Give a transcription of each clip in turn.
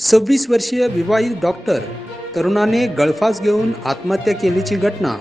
सव्वीस वर्षीय विवाहित डॉक्टर तरुणाने गळफास घेऊन आत्महत्या केल्याची घटना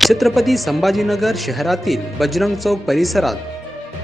छत्रपती संभाजीनगर शहरातील बजरंग चौक परिसरात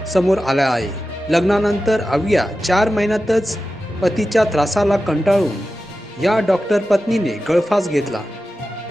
समोर आला आहे. लग्नानंतर अवघ्या चार महिन्यातच पतीच्या त्रासाला कंटाळून या डॉक्टर पत्नीने गळफास घेतला.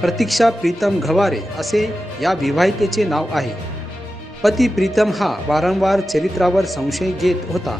प्रतीक्षा प्रीतम घवारे असे या विवाहितेचे नाव आहे. पती प्रीतम हा वारंवार चरित्रावर संशय घेत होता.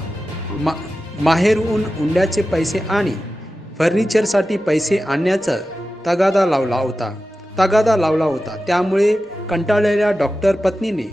मा माहेरहून उंड्याचे पैसे आणि फर्निचरसाठी पैसे आणण्याचा तगादा लावला होता. तगादा लावला होता. त्यामुळे कंटाळलेल्या डॉक्टर पत्नीने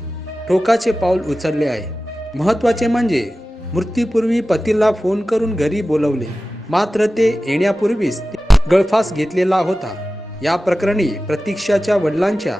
टोकाचे पाऊल उचलले आहे. महत्त्वाचे म्हणजे मृत्यूपूर्वी पतीला फोन करून घरी बोलवले. मात्र ते येण्यापूर्वीच गळफास घेतलेला होता. या प्रकरणी प्रतीक्षाच्या वडिलांच्या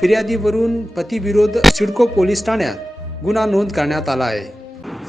फिर्यादीवरून पतीविरोध सिडको पोलीस ठाण्यात गुन्हा नोंद करण्यात आला आहे.